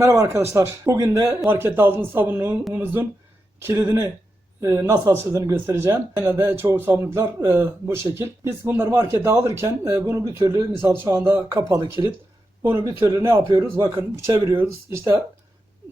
Merhaba arkadaşlar. Bugün de markette aldığımız sabunluğumuzun kilidini e, nasıl açıldığını göstereceğim. Genelde çoğu sabunluklar e, bu şekil. Biz bunları markette alırken e, bunu bir türlü misal şu anda kapalı kilit. Bunu bir türlü ne yapıyoruz? Bakın çeviriyoruz. İşte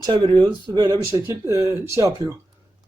çeviriyoruz. Böyle bir şekil e, şey yapıyor.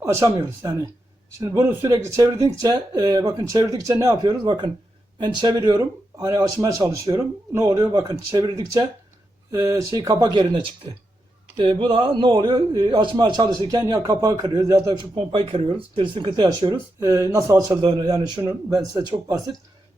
Açamıyoruz yani. Şimdi bunu sürekli çevirdikçe e, bakın çevirdikçe ne yapıyoruz? Bakın ben çeviriyorum. Hani açmaya çalışıyorum. Ne oluyor? Bakın çevirdikçe e, şey kapak yerine çıktı. E, bu da ne oluyor? E, açmaya çalışırken ya kapağı kırıyoruz ya da şu pompayı kırıyoruz. Bir sıkıntı yaşıyoruz. E, nasıl açıldığını yani şunu ben size çok basit.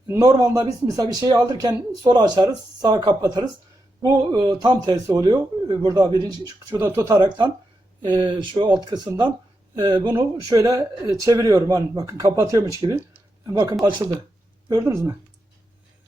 Normalde biz mesela bir şeyi alırken sola açarız, sağa kapatırız. Bu e, tam tersi oluyor. E, burada birinci şurada tutaraktan e, şu alt kısımdan e, bunu şöyle e, çeviriyorum. Hani bakın kapatıyormuş gibi. Bakın açıldı. Gördünüz mü?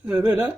E, böyle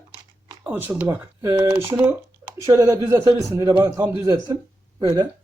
açıldı bak. E, şunu şöyle de düzeltebilirsin. Böyle ben tam düzelttim. Böyle.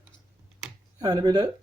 Yani böyle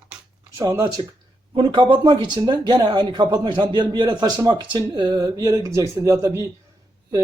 şu anda açık. Bunu kapatmak için de gene aynı kapatmak için hani diyelim bir yere taşımak için e, bir yere gideceksin ya da bir e,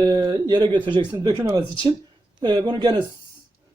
yere götüreceksin dökülmemesi için e, bunu gene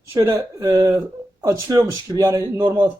şöyle e, açılıyormuş gibi yani normal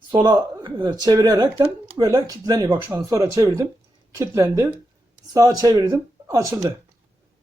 sola e, çevirerekten böyle kilitleniyor. Bak şu an sonra çevirdim. Kilitlendi. Sağa çevirdim. Açıldı.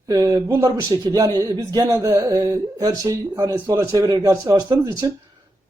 E, bunlar bu şekil. Yani biz genelde e, her şeyi hani sola çevirerek aç- açtığımız için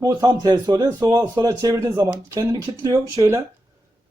bu tam tersi oluyor. Sola, sola çevirdiğin zaman kendini kilitliyor şöyle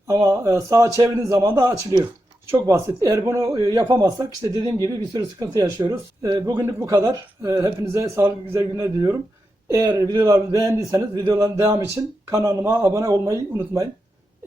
ama e, sağa çevirdiğin zaman da açılıyor. Çok basit. Eğer bunu e, yapamazsak işte dediğim gibi bir sürü sıkıntı yaşıyoruz. E, Bugünlük bu kadar. Hepinize sağlıklı güzel günler diliyorum. Eğer videolarımı beğendiyseniz videoların devam için kanalıma abone olmayı unutmayın.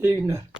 İyi günler.